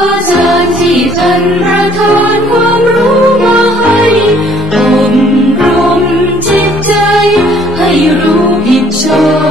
อาจารย์ที่ท่านประทานความรู้มาให้อบรมจิตใจ ให้รู้ผิดชอบ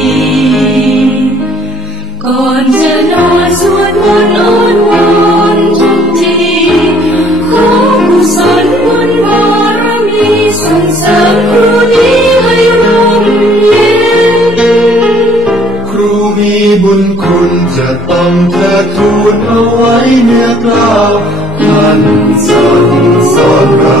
บุญคุณจะต้องเทิดทูนเอาไว้เนื้อกล้าวท่านสั่งสอนเรา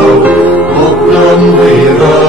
อบรมให้เรา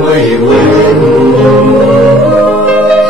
ไม่เว้น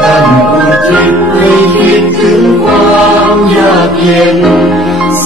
ท่านอุทิศให้คิดถึงความยากเย็น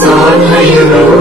สอนให้รู้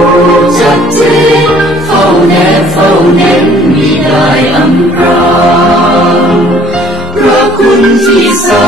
ชัดเจนเฝ้าแนบเฝ้าเน้นมิได้อำพรางพระคุณที่สา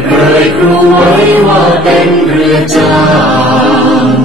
บเลยครูไว้ว่าเป็นเรือจาง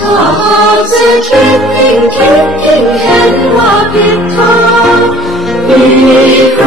ถ้าหากจะคิดยิ่งคิดยิ่งเห็นว่าผิดทางมีใคร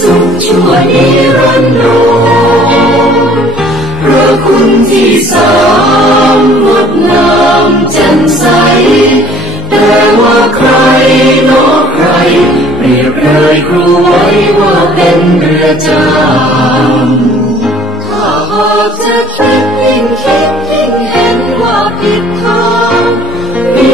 สุขชั่วนิรันดรพระคุณที่สามงดงามแจ่มใส แต่ว่าใครเนอใคร เปรียบเลยครูไว้ว่าเป็นเรือจ้า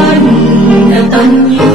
คนและตันยู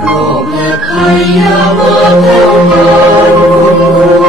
โรคและภัยยามาแผ่วพรานคุณครู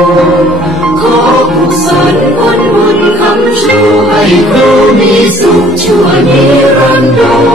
ขอกุศลผลบุญคำชูให้ครูมีสุขชั่วนิรันดร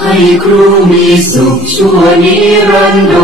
ให้ครูมีสุขชั่วนิรันด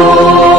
ร